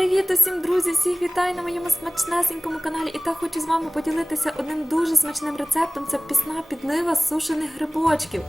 Привіт усім, друзі! Всіх вітаю на моєму смачнесенькому каналі. І так хочу з вами поділитися одним дуже смачним рецептом. Це пісна підлива з сушених грибочків.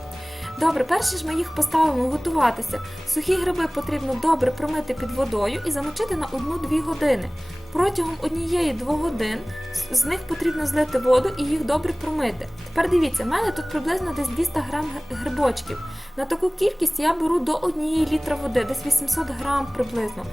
Добре, перше ж ми їх поставимо готуватися. Сухі гриби потрібно добре промити під водою і замочити на 1-2 години. Протягом однієї-двох годин з- з них потрібно злити воду і їх добре промити. Тепер дивіться, в мене тут приблизно десь 200 грам грибочків. На таку кількість я беру до 1 літра води, десь 800 грам приблизно.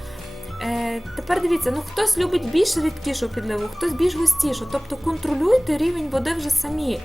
Е, тепер дивіться, ну хтось любить більш рідкішу підливу, хтось більш густішу. Тобто контролюйте рівень води вже самі.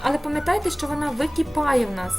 Але пам'ятайте, що вона википає в нас.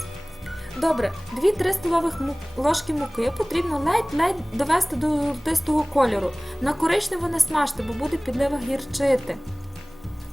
Добре, 2-3 столових ложки муки потрібно ледь-ледь довести до золотистого кольору. На коричнево не смажте, бо буде підлива гірчити.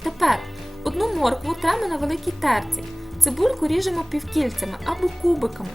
Тепер одну моркву тремо на великій терці. Цибульку ріжемо півкільцями або кубиками.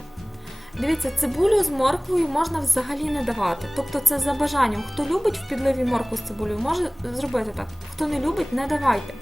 Дивіться, цибулю з морквою можна взагалі не давати. Тобто це за бажанням. Хто любить в підливі моркву з цибулею, може зробити так. Хто не любить, не давайте.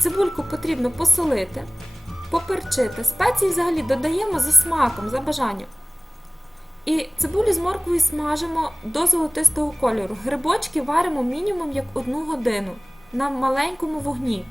Цибульку потрібно посолити, поперчити. Спеції взагалі додаємо за смаком, за бажанням. І цибулю з морквою смажимо до золотистого кольору. Грибочки варимо мінімум як одну годину на маленькому вогні.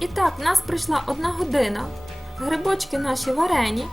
І так, в нас прийшла одна година. Грибочки наші варені.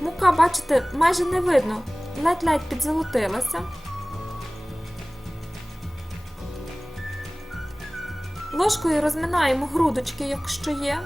Мука, бачите, майже не видно, ледь-ледь підзолотилася. Ложкою розминаємо грудочки, якщо є.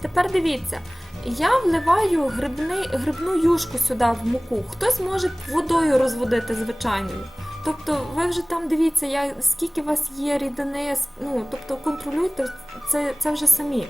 Тепер дивіться, я вливаю грибний, грибну юшку сюди в муку. Хтось може водою розводити звичайною. Тобто ви вже там дивіться, я, скільки у вас є рідини, ну, тобто контролюйте це, це вже самі.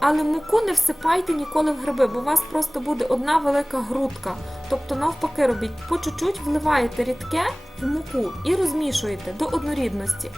Але муку не всипайте ніколи в гриби, бо у вас просто буде одна велика грудка. Тобто навпаки робіть, по чуть-чуть вливаєте рідке в муку і розмішуєте до однорідності.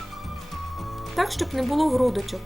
Так, щоб не було грудочок.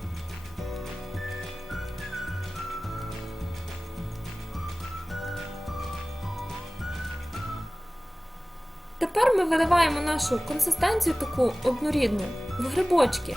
Тепер ми виливаємо нашу консистенцію таку однорідну в грибочки.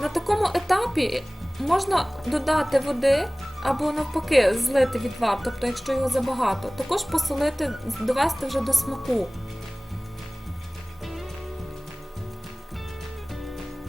На такому етапі можна додати води або навпаки злити відвар, тобто якщо його забагато, також посолити, довести вже до смаку.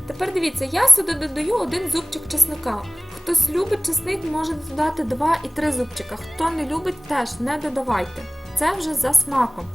Тепер дивіться, я сюди додаю один зубчик чесника. Хтось любить чесник, може додати 2 і 3 зубчика. Хто не любить, теж не додавайте. Це вже за смаком.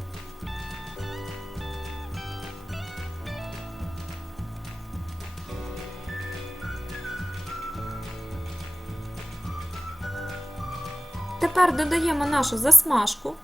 Тепер додаємо нашу засмажку.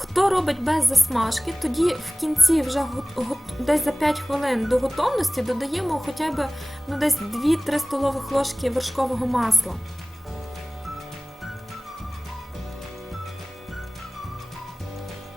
Хто робить без засмажки, тоді в кінці вже десь за 5 хвилин до готовності додаємо хоча б ну, десь 2-3 столових ложки вершкового масла.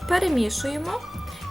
Перемішуємо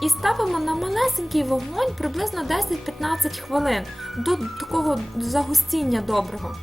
і ставимо на малесенький вогонь приблизно 10-15 хвилин до такого загустіння доброго.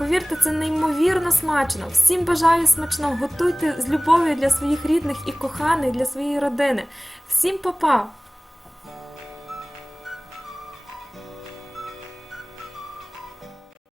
Повірте, це неймовірно смачно. Всім бажаю смачного. Готуйте з любов'ю для своїх рідних і коханих, для своєї родини. Всім па-па!